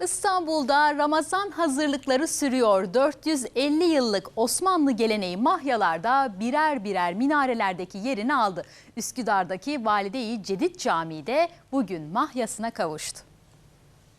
İstanbul'da Ramazan hazırlıkları sürüyor. 450 yıllık Osmanlı geleneği mahyalarda birer birer minarelerdeki yerini aldı. Üsküdar'daki Valide-i Cedid Camii de bugün mahyasına kavuştu.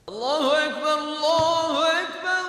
Allahu Ekber, Allahu Ekber.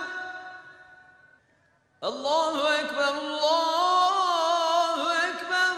Allahu Ekber, Allahu Ekber.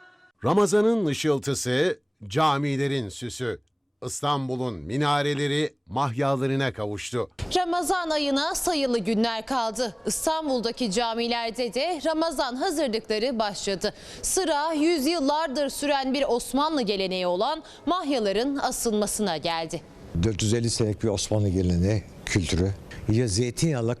Ramazanın ışıltısı, camilerin süsü. İstanbul'un minareleri mahyalarına kavuştu. Ramazan ayına sayılı günler kaldı. İstanbul'daki camilerde de Ramazan hazırlıkları başladı. Sıra yüzyıllardır süren bir Osmanlı geleneği olan mahyaların asılmasına geldi. 450 senelik bir Osmanlı geleneği, kültürü. Ya zeytinyağlı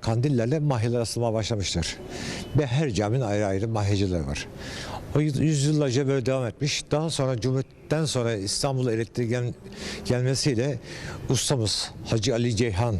kandillerle mahyalar asılmaya başlamışlar. Ve her caminin ayrı ayrı mahyacıları var. O yüz- yüzyıllarca böyle devam etmiş. Daha sonra Cumhuriyet'ten sonra İstanbul'a elektrik gel- gelmesiyle ustamız Hacı Ali Ceyhan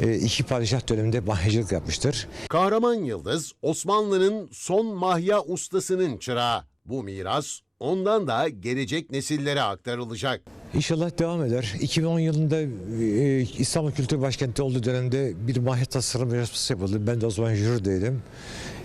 e, iki padişah döneminde mahyacılık yapmıştır. Kahraman Yıldız, Osmanlı'nın son mahya ustasının çırağı. Bu miras ondan da gelecek nesillere aktarılacak. İnşallah devam eder. 2010 yılında e, İstanbul Kültür Başkenti olduğu dönemde bir mahya tasarım yarışması yapıldı. Ben de o zaman jürideydim.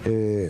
E,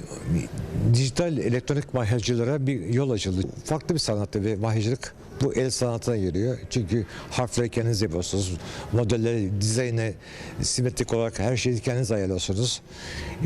dijital elektronik mahyacılara bir yol açıldı. Farklı bir sanatta ve mahyacılık bu el sanatına giriyor. Çünkü harfleri kendiniz yapıyorsunuz. Modelleri, dizaynı simetrik olarak her şeyi kendiniz ayarlıyorsunuz.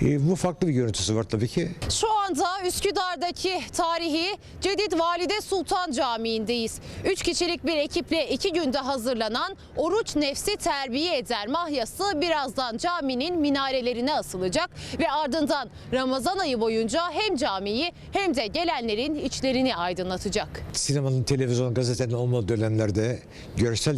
E, bu farklı bir görüntüsü var tabii ki. Şu anda Üsküdar'daki tarihi Cedid Valide Sultan Camii'ndeyiz. Üç kişilik bir ekiple iki günde hazırlanan oruç nefsi terbiye eder mahyası birazdan caminin minarelerine asılacak ve ardından Ramazan ayı boyunca hem camiyi hem de gelenlerin içlerini aydınlatacak. Sinemanın, televizyonun, gazetenin olmadığı dönemlerde görsel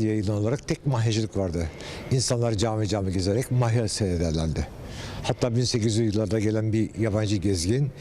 yayın olarak tek mahyacılık vardı. İnsanlar cami cami gezerek mahya seyrederlerdi. Hatta 1800'lü yıllarda gelen bir yabancı gezgin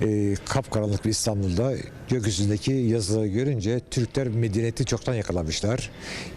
e, kapkaranlık bir İstanbul'da gökyüzündeki yazıları görünce Türkler medeniyeti çoktan yakalamışlar.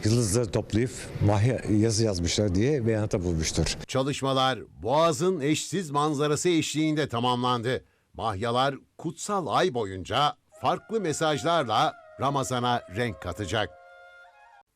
Yıldızları toplayıp mahya yazı yazmışlar diye beyanata bulmuştur. Çalışmalar Boğaz'ın eşsiz manzarası eşliğinde tamamlandı. Mahyalar kutsal ay boyunca farklı mesajlarla Ramazan'a renk katacak.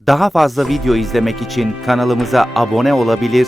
Daha fazla video izlemek için kanalımıza abone olabilir,